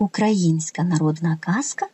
Українська народна казка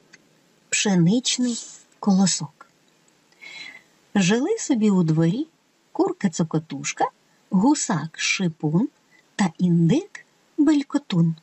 Пшеничний колосок. Жили собі у дворі курка цокотушка, гусак шипун та індик белькотун.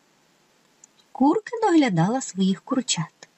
Курка доглядала своїх курчат,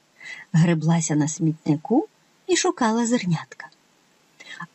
греблася на смітнику і шукала зернятка.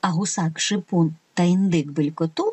А гусак шипун та індик белькотун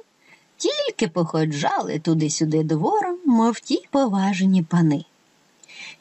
тільки походжали туди-сюди двором, мов ті поважені пани.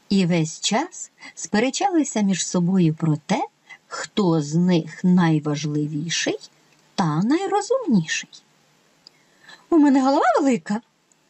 І весь час сперечалися між собою про те, хто з них найважливіший та найрозумніший. У мене голова велика,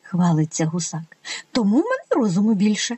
хвалиться гусак, тому в мене розуму більше.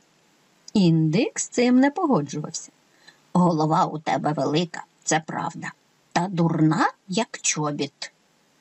Індик з цим не погоджувався. Голова у тебе велика, це правда, та дурна, як чобіт,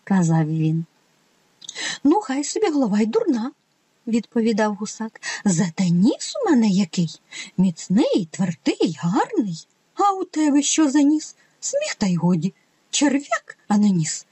казав він. Ну, хай собі голова й дурна, відповідав гусак. Зате ніс у мене який міцний, твердий, гарний. А у тебе що за ніс? Сміх та й годі, черв'як, а не ніс.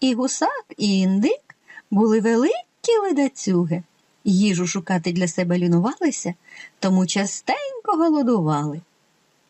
І гусак, і індик були великі ледацюги. Їжу шукати для себе лінувалися, тому частенько голодували.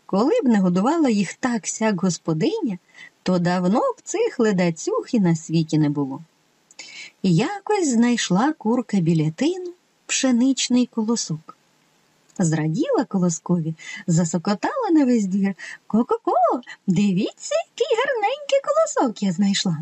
Коли б не годувала їх так сяк господиня, то давно б цих ледацюг і на світі не було. Якось знайшла курка біля тину пшеничний колосок. Зраділа колоскові, засокотала на весь двір. Ко-ко-ко, дивіться, який гарненький колосок я знайшла.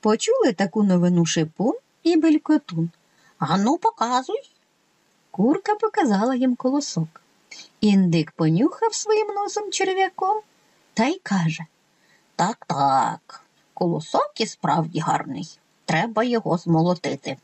Почули таку новину шипун і белькотун. Ану, показуй. Курка показала їм колосок. Індик понюхав своїм носом черв'яком та й каже Так, так, колосок і справді гарний. Треба його змолотити.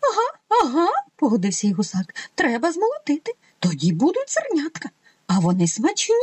Ага, ага, погодився й гусак. Треба змолотити. Тоді будуть зернятка, а вони смачні.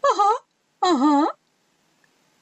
Ага, ага.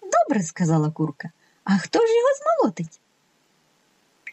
Добре, сказала курка. А хто ж його змолотить?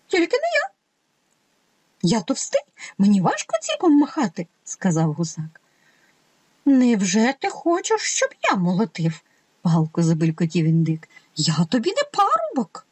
Тільки не я. Я товстий, мені важко ціпом махати, сказав гусак. Невже ти хочеш, щоб я молотив? палко забелькотів індик. Я тобі не парубок.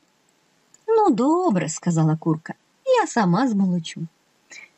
Ну, добре, сказала курка, я сама змолочу.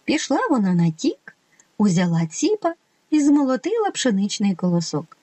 Пішла вона на тік, узяла ціпа і змолотила пшеничний колосок.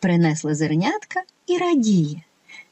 Принесла зернятка і радіє.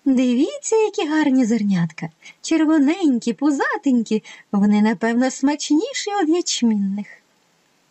Дивіться, які гарні зернятка, червоненькі, пузатенькі, вони, напевно, смачніші від ячмінних.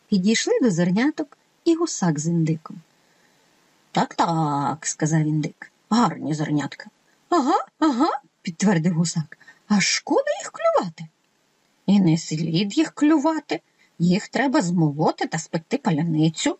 Підійшли до зерняток і гусак з індиком. Так, так, сказав індик, гарні зернятка. Ага, ага, підтвердив гусак. А шкода їх клювати. І не слід їх клювати. Їх треба змолоти та спекти паляницю,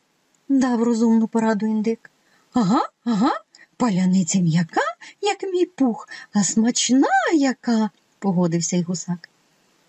дав розумну пораду індик. Ага, ага, паляниця м'яка, як мій пух, а смачна яка, погодився й гусак.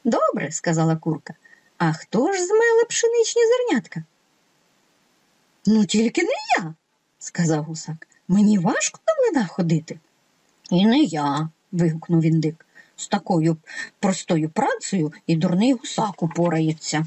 Добре, сказала курка. А хто ж змеле пшеничні зернятка? Ну, тільки не я, сказав гусак. Мені важко на млина ходити. І не я, вигукнув індик. З такою простою працею і дурний гусак упорається.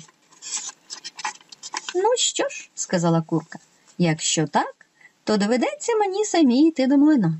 Ну що ж, сказала курка, якщо так, то доведеться мені самі йти до млина.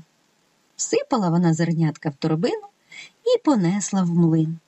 Всипала вона зернятка в торбину і понесла в млин.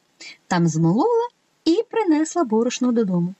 Там змолола і принесла борошно додому.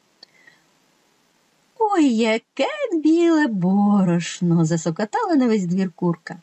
Ой, яке біле борошно, засокотала на весь двір курка.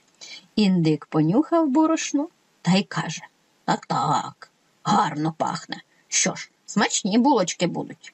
Індик понюхав борошно та й каже Так, так, гарно пахне. Що ж, смачні булочки будуть.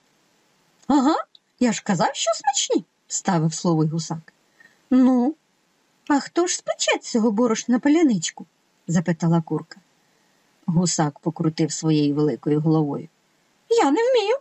Ага, я ж казав, що смачні, ставив слово гусак. Ну, а хто ж спече цього борошна паляничку? запитала курка. Гусак покрутив своєю великою головою. Я не вмію.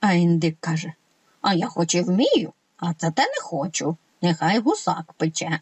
А індик каже А я хоч і вмію, а це те не хочу. Нехай гусак пече.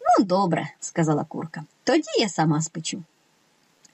Ну, добре, сказала курка, тоді я сама спечу.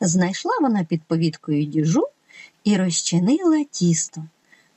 Знайшла вона під повіткою діжу і розчинила тісто.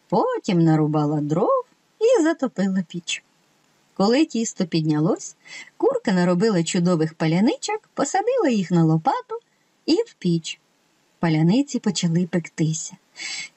Потім нарубала дров і затопила піч. Коли тісто піднялось, курка наробила чудових паляничок, посадила їх на лопату і в піч. Паляниці почали пектися.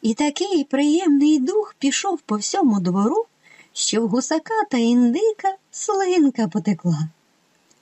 І такий приємний дух пішов по всьому двору, що в гусака та індика слинка потекла.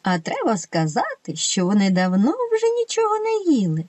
А треба сказати, що вони давно вже нічого не їли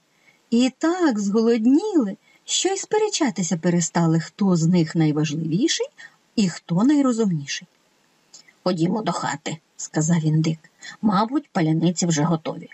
і так зголодніли, що й сперечатися перестали, хто з них найважливіший і хто найрозумніший. Ходімо до хати, сказав індик. Мабуть, паляниці вже готові.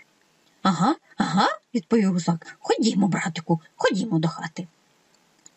Ага, ага, відповів гусак. Ходімо, братику, ходімо до хати.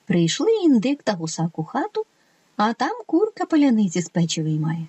Прийшли індик та гусак у хату, а там курка паляниці з печі виймає.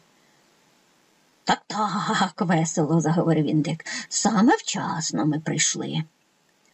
Так так, весело заговорив індик. Саме вчасно ми прийшли.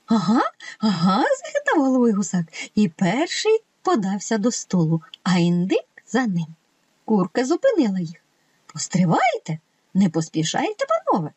Ага, ага, захитав головою гусак, і перший подався до столу, а індик за ним. Курка зупинила їх. Постривайте, не поспішайте, панове.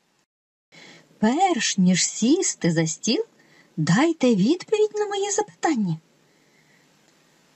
Перш ніж сісти за стіл, дайте відповідь на моє запитання.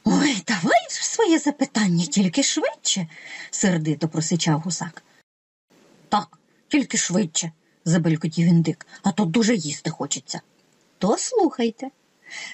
Ой, давай ж своє запитання тільки швидше, сердито просичав гусак. Так, тільки швидше, забелькотів індик, а то дуже їсти хочеться. То слухайте.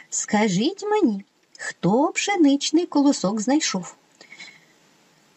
Скажіть мені, хто пшеничний колосок знайшов?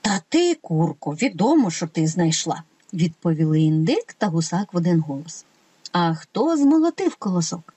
Та ти, курко, відомо, що ти знайшла, відповіли індик та гусак в один голос. А хто змолотив колосок?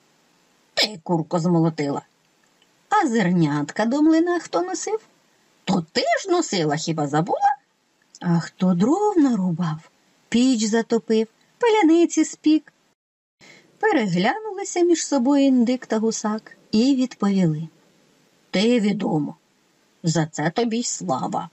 Ти, курко, змолотила. А зернятка до млина хто носив? То ти ж носила, хіба забула? А хто дров нарубав, піч затопив, паляниці спік. Переглянулися між собою індик та гусак і відповіли. Ти відомо, за це тобі й слава.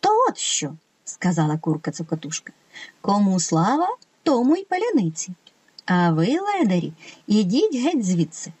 То от що, сказала курка цокотушка. Кому слава, тому й паляниці. А ви, ледарі, ідіть геть звідси.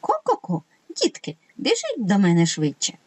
Ко-ко-ко, дітки, біжіть до мене швидше.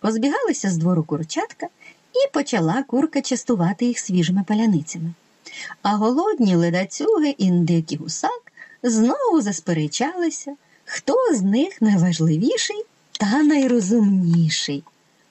Позбігалися з двору курчатка і почала курка частувати їх свіжими паляницями. А голодні ледацюги, і гусак знову засперечалися, хто з них найважливіший та найрозумніший.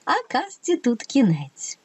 А казці тут кінець.